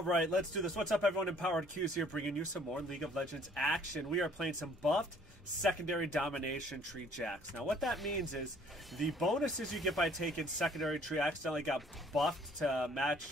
All right, let's do this. What's up, everyone? Empowered Q's here, bringing you some more League of Legends action. We are playing some buffed secondary domination tree Jax. Now, what that means is the bonuses you get by taking secondary tree accidentally got buffed to match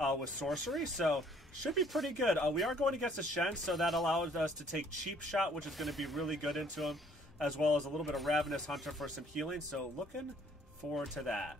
uh, with sorcery, so should be pretty good. Uh, we are going against a Shen, so that allows us to take cheap shot, which is going to be really good into him, as well as a little bit of ravenous hunter for some healing. So looking forward to that.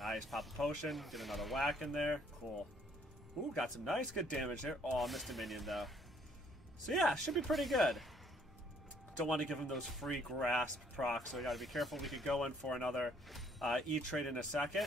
Nice, pop a potion, get another whack in there. Cool. Ooh, got some nice good damage there. Oh, I missed a minion though. So yeah, should be pretty good. Don't want to give him those free grasp procs, so we got to be careful. We could go in for another uh, E trade in a second.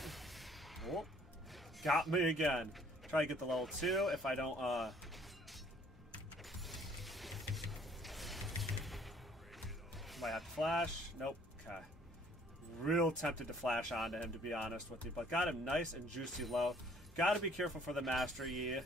Oh, got me again. Try to get the level two. If I don't, uh, might have to flash. Nope. Okay. Real tempted to flash onto him, to be honest with you, but got him nice and juicy low. Got to be careful for the Master Yi.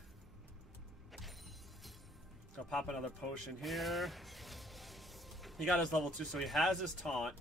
Go pop another potion here. He got his level 2, so he has his taunt.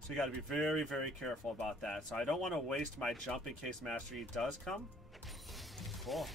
So you got to be very, very careful about that. So I don't want to waste my jump in case Master Yi does come. Cool.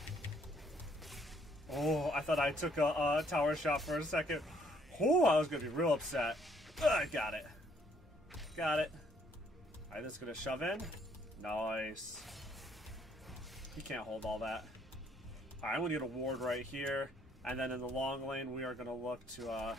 Oh, I thought I took a, tower shot for a second. Oh, I was going to be real upset. Ugh, got it. Got it. Is going to shove in. Nice. He can't hold all that. want to get a ward right here. And then in the long lane, we are to look to... uh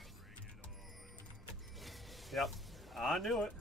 Yep. I knew it.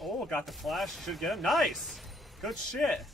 Oh, got the flash. Should get him. Nice! Good shit.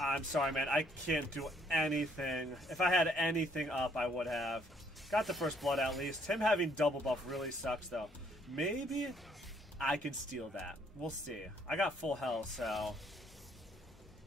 I'm sorry, man. I can't do anything. If I had anything up, I would have. Got the first blood at least. Him having double buff really sucks, though. Maybe I can steal that. We'll see. I got full health, so...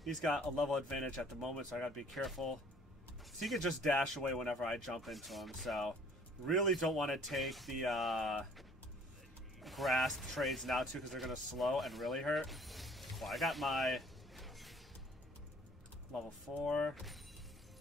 He's got a level advantage at the moment, so I gotta be careful. So he can just dash away whenever I jump into him, so... Really don't want to take the, uh... Grasp trades now, too, because they're gonna slow and really hurt. Well, I got my... Level 4.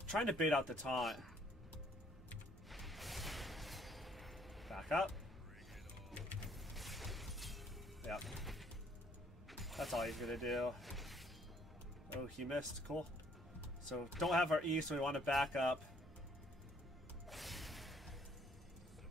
trying to bait out the taunt. Back up. Yep. That's all he's gonna do. Oh, he missed. Cool. So don't have our E, so we want to back up.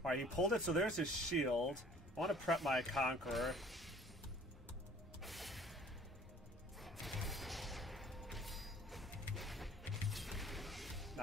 Alright, he pulled it, so there's his shield. I want to prep my Conqueror.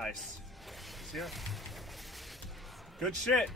Nice. See here. Good shit.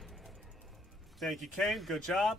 Thank you, Kayn. Good job.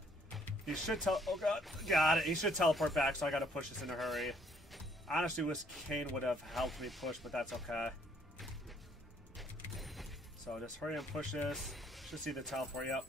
He should tell. Oh god, got it. He should teleport back, so I gotta push this in a hurry. Honestly, wish Kayn would have helped me push, but that's okay. So just hurry and push this. Should see the teleport. Yep.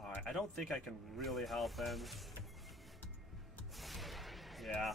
Alright, I don't think I can really help him. Yeah.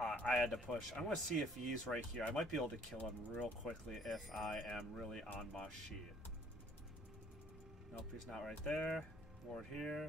Uh, I had to push. I'm going to see if he's right here. I might be able to kill him real quickly if I am really on my sheet. Nope, he's not right there. Ward here.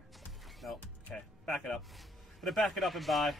Nope. Okay, back it up. Gonna back it up and buy.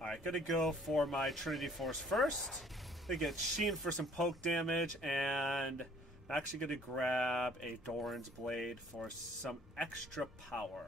Alright, gonna go for my Trinity Force first. Gonna get Sheen for some poke damage, and I'm actually gonna grab a Doran's Blade for some extra power.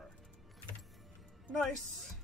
Nice.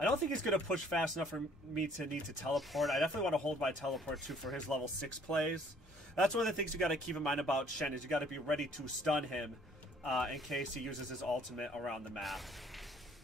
I don't think he's going to push fast enough for me to need to teleport. I definitely want to hold my teleport too for his level 6 plays. That's one of the things you got to keep in mind about Shen is you got to be ready to stun him uh, in case he uses his ultimate around the map.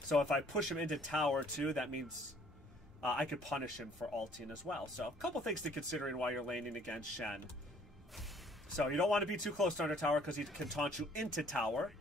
So if I push him into tower too, that means uh, I could punish him for ulting as well. So a couple things to consider in while you're laning against Shen. So you don't want to be too close to under tower because he can taunt you into tower.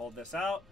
Hold this out.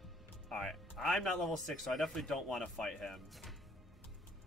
Alright, I'm not level 6, so I definitely don't want to fight him.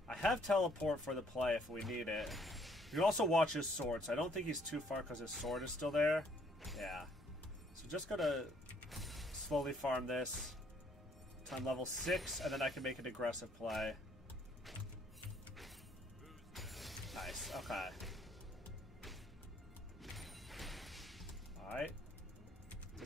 I have teleport for the play if we need it. You also watch his sword, so I don't think he's too far because his sword is still there. Yeah. So just gotta slowly farm this. Time level 6, and then I can make an aggressive play. Nice, okay.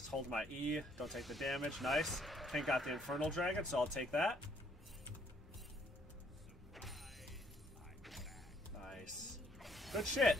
Hold my E. Don't take the damage. Nice. Kayn got the Infernal Dragon, so I'll take that. Nice. Good shit.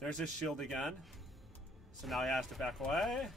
There's his shield again. So now he has to back away.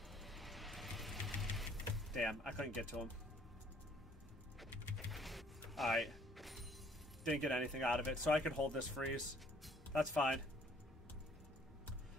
Damn, I couldn't get to him. Alright. Didn't get anything out of it, so I can hold this freeze. That's fine.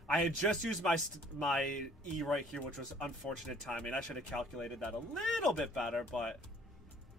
I had just used my my E right here, which was unfortunate timing. I should have calculated that a little bit better, but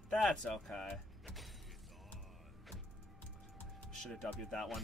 that's okay. Should have W'd that one.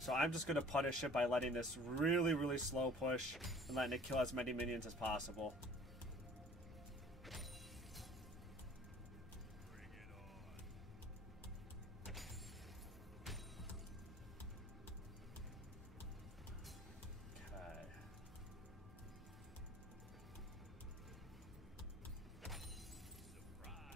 So I'm just going to punish it by letting this really, really slow push and letting it kill as many minions as possible.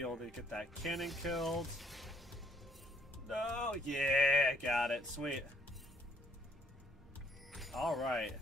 Able to get that cannon killed. No, yeah, got it. Sweet. Alright.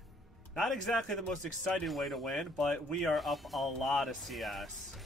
Not exactly the most exciting way to win, but we are up a lot of CS.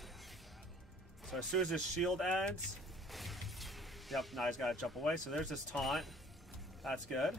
So as soon as his shield ends... Yep, now he's got to jump away. So there's this taunt. That's good.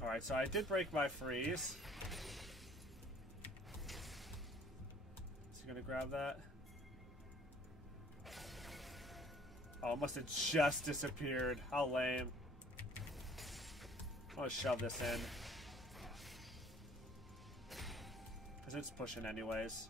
Alright, so I did break my freeze. Gonna grab that? Oh, it must have just disappeared. How lame. I'm gonna shove this in. Because it's pushing anyways.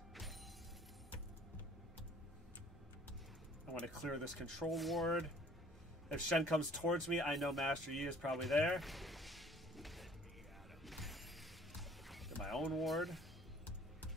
I want to clear this control ward. If Shen comes towards me, I know Master Yi is probably there. Get my own ward.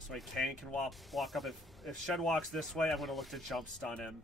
So my Kayn can walk, walk up. If, if Shen walks this way, I'm going to look to jump stun him.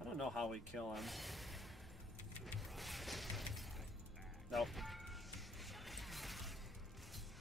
I don't know how we kill him. Nope.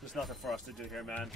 There's nothing for us to do here, man.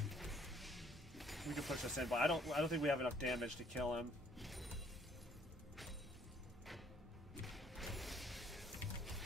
We can push this in, but I don't I don't think we have enough damage to kill him.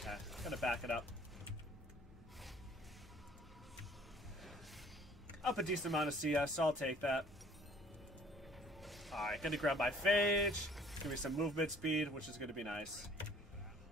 Okay, I'm gonna back it up. Up a decent amount of CS, I'll take that. Alright, gonna grab my Phage. Give me some movement speed, which is gonna be nice.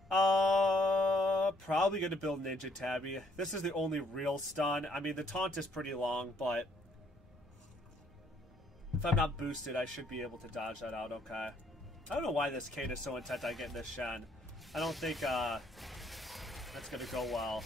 Uh, probably gonna build Ninja Tabi. This is the only real stun. I mean, the taunt is pretty long, but if I'm not boosted, I should be able to dodge that out okay. I don't know why this Kate is so intent on getting this Shen. I don't think uh, that's gonna go well.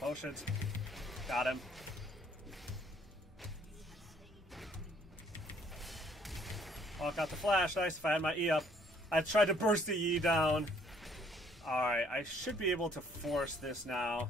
Potions. Got him. Oh, got the flash. Nice if I had my E up. I tried to burst the E down. Alright, I should be able to force this now.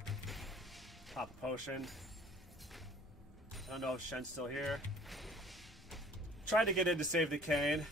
Pop a potion. I don't know if Shen's still here. Tried to get in to save the Kayn.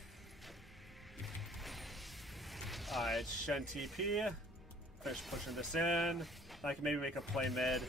Alright, Shen TP. Finish pushing this in. I can maybe make a play mid.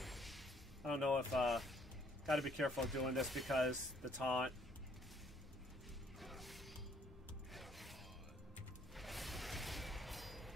I don't know if, uh, gotta be careful doing this because the taunt.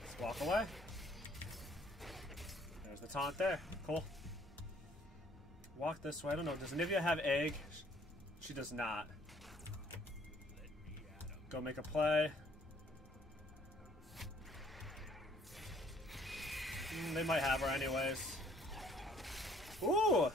Let's walk away. There's the taunt there. Cool. Walk this way. I don't know. Does Anivia have egg? She does not. Go make a play. They might have her anyways. Ooh!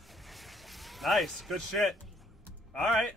Nice. Good shit. Alright.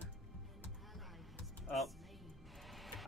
Oh.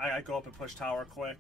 I gotta go up and push tower quick.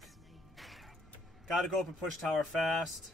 Gotta go up and push tower fast.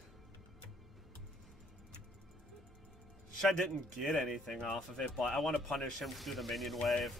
Shen didn't get anything off of it, but I want to punish him through the minion wave.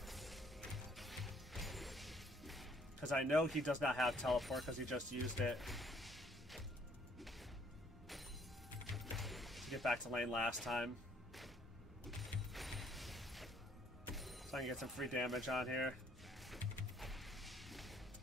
Because I know he does not have teleport because he just used it. Get back to lane last time. So I can get some free damage on here.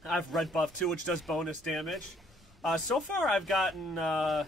I have red buff too, which does bonus damage. Uh, so far, I've gotten uh,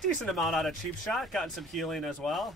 decent amount out of cheap shot. Gotten some healing as well.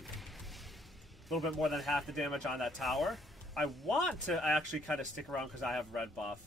A little bit more than half the damage on that tower. I want to actually kind of stick around because I have red buff.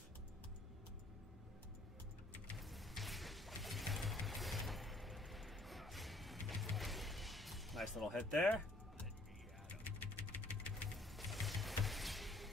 Nice little hit there.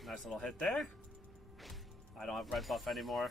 Nice little hit there. I don't have red buff anymore.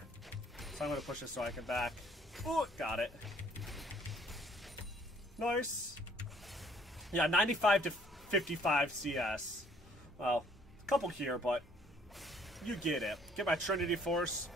So I'm going to push this so I can back. Oh, got it. Nice. Yeah, 95 to 55 CS. Well, a couple here, but you get it. Get my Trinity Force.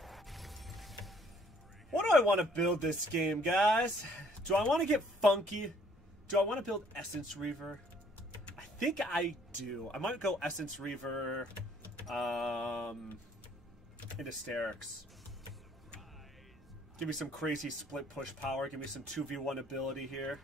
What do I want to build this game, guys? Do I want to get funky? Do I want to build Essence Reaver? I think I do. I might go Essence Reaver um, into Hysterics. Give me some crazy split push power. Give me some 2v1 ability here.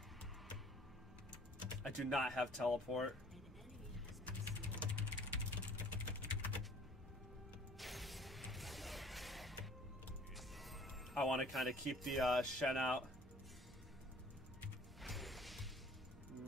I do not have teleport. I want to kind of keep the uh, Shen out.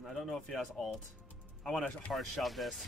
I don't know if he has alt. I want to hard shove this.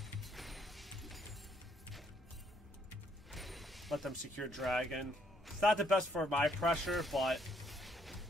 Let them secure Dragon. It's not the best for my pressure, but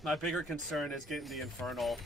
my bigger concern is getting the Infernal.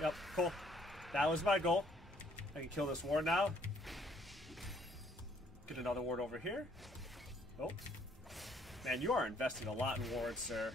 Yep, cool. That was my goal. I can kill this ward now. Get another ward over here. Oh. Man, you are investing a lot in wards, sir.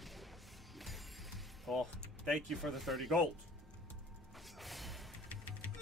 Cool. Thank you for the 30 gold.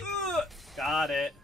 Ugh, got it.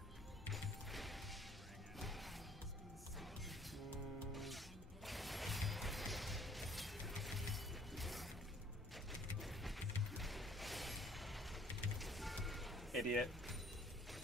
Idiot.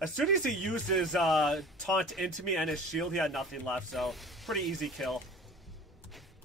as soon as he used his uh, taunt into me and his shield, he had nothing left, so pretty easy kill.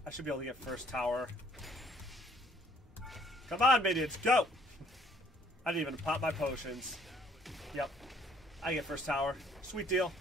I should be able to get first tower. Come on, minions, go! I didn't even pop my potions. Yep. I get first tower. Sweet deal.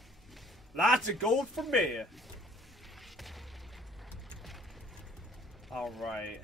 Lots of gold for me. Alright.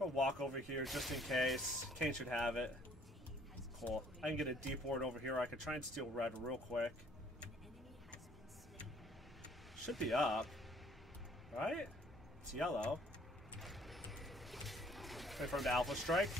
I'll walk over here just in case. Kayn should have it. Cool. I can get a deep ward over here. I could try and steal red real quick. Should be up. Right? It's yellow. Him alpha strike.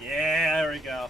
Yeah, there we go.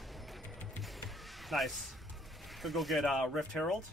Nice. Could go get uh, Rift Herald.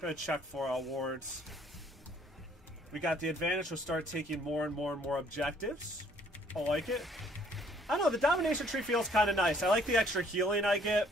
Gonna check for uh, wards. We got the advantage. We'll start taking more and more and more objectives. I like it. I don't know, the Domination Tree feels kind of nice. I like the extra healing I get.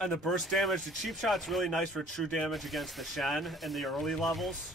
And the burst damage. The cheap shot's really nice for true damage against the Shen in the early levels.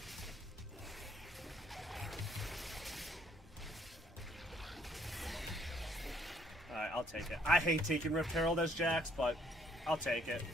Alright, I'll take it. I hate taking Rift Herald as Jax, but I'll take it.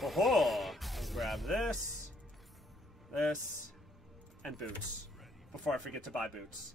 Ho ho! Grab this, this, and boots. Before I forget to buy boots.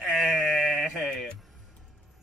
Eh, hey!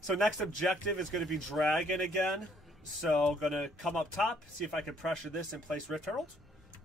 So next objective is going to be Dragon again. So gonna come up top, see if I can pressure this and place Rift Herald.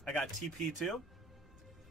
I got TP too.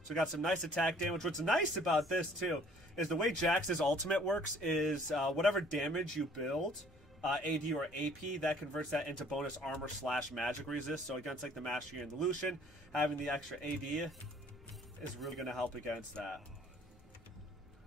So got some nice attack damage. What's nice about this too is the way Jax's ultimate works is uh, whatever damage you build, uh, AD or AP, that converts that into bonus armor slash magic resist. So against like the Master Yi and the Lucian, having the extra AD is really to help against that.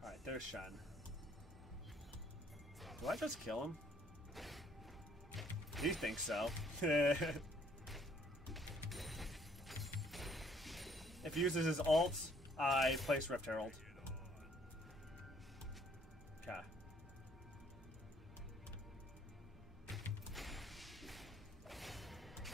Alright, there's Shen. Do I just kill him? He thinks so. if he uses his alt, I place Rift Herald. Okay.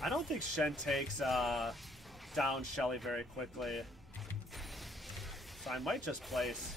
I don't think Shen takes uh, down Shelly very quickly. So I might just place...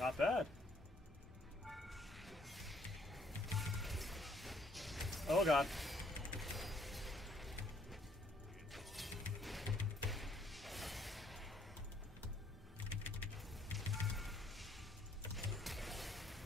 Not bad. Oh god.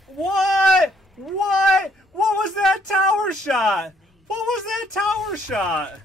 What? What? What was that tower shot? What was that tower shot?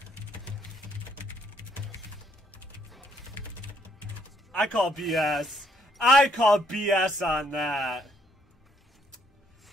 I call BS. I call BS on that.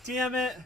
Damn it.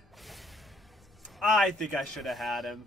I think I should have had him.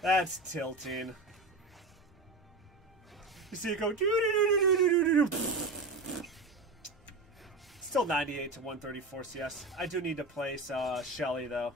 That's tilting. You see it go. Still 98 to 134 CS. I do need to place uh, Shelly though.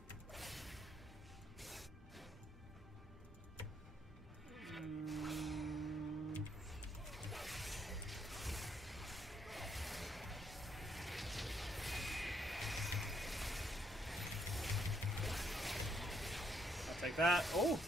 Oh.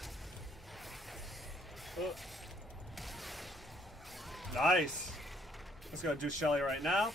Uh. Nice. Let's go do Shelly right now.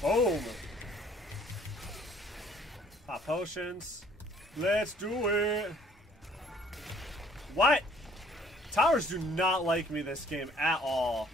Boom. Pop potions. Let's do it. What? Towers do not like me this game at all.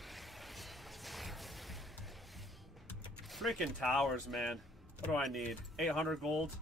Freaking towers, man. What do I need? 800 gold?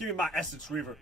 Give me my Essence Reaver.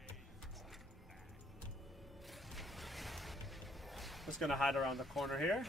Just gonna hide around the corner here.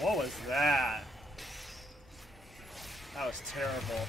What was that? That was terrible.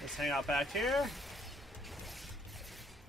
Let's hang out back here.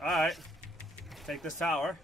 Alright. Take this tower.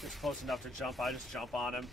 Just close enough to jump. I just jump on him.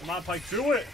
Come on, Pyke, do it!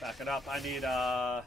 Back it up. I need, uh...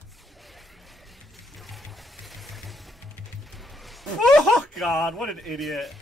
Oh, God, what an idiot.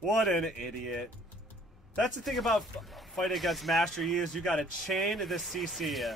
What an idiot. That's the thing about fighting against Master Yi is you gotta chain the CC.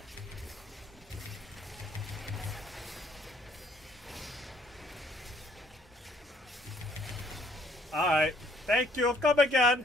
Alright. Thank you. Come again.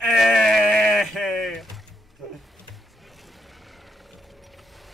Hey!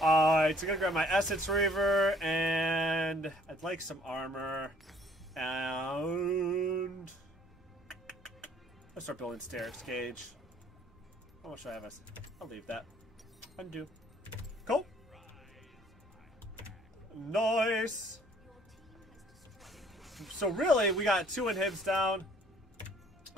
Alright, so I'm gonna grab my Essence Reaver, and I'd like some armor. And... Let's start building Sterak's Gage. How much do I have? I'll leave that. Undo. Cool. Nice. So really, we got two inhibs down.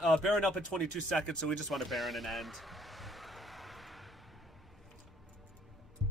Uh, Baron up in 22 seconds, so we just want to Baron and end.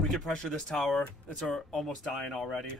We can pressure this tower. It's almost dying already.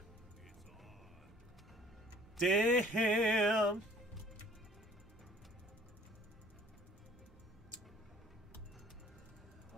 Damn.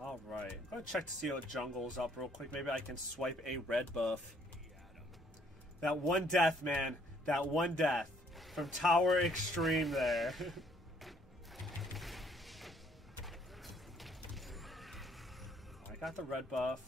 Alright. I'm to check to see how jungle's up real quick. Maybe I can swipe a red buff. That one death, man. That one death. From Tower Extreme there. I got the red buff.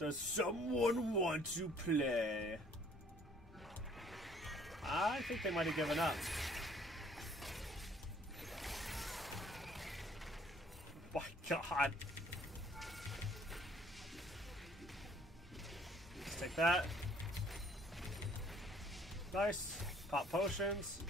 Does someone want to play? I think they might have given up. my god. Let's take that. Nice. Pop potions.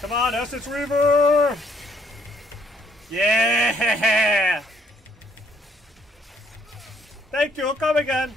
Come on, Essence Reaver! Yeah! Thank you, I'll come again!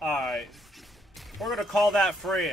Alright. We're gonna call that free.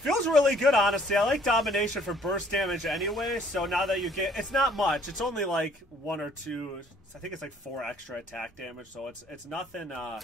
Feels really good, honestly. I like domination for burst damage anyway, so now that you get... It's not much. It's only like one or two... I think it's like four extra attack damage, so it's it's nothing uh,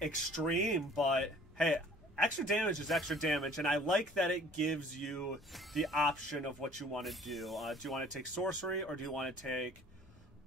extreme, but hey, extra damage is extra damage, and I like that it gives you the option of what you want to do. Uh, do you want to take sorcery, or do you want to take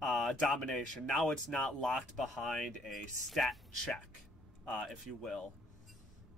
uh, domination? Now it's not locked behind a stat check, uh, if you will.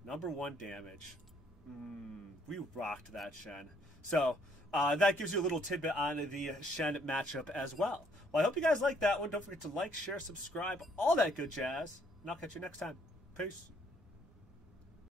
Number one damage. Mm, We rocked that Shen. So uh, that gives you a little tidbit on the Shen matchup as well. Well, I hope you guys like that one. Don't forget to like, share, subscribe, all that good jazz. And I'll catch you next time. Peace.